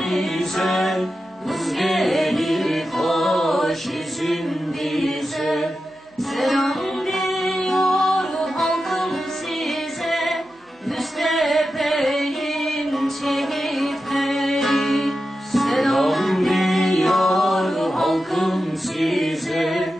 bize Kız gelir hoş yüzün bize. Selam diyor halkım size Müstepe'nin şehitleri Selam diyor halkım size.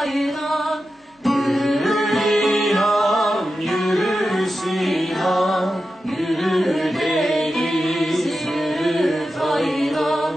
bayram Yürü İlhan, yürü Sinan Yürü deniz, yürü bayram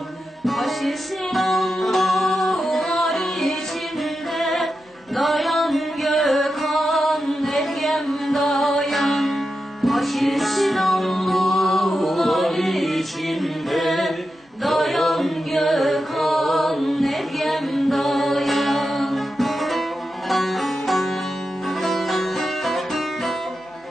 Aşesin onlar içinde Dayan Gökhan, Meryem dayan. Aşesin içinde Dayan Gökhan, Meryem dayan.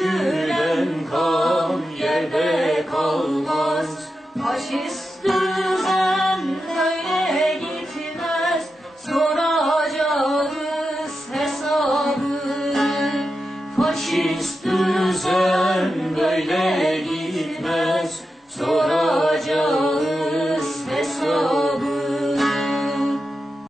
Dökülen kan yerde kalmaz Faşist düzen böyle gitmez. Soracağız hesabını Faşist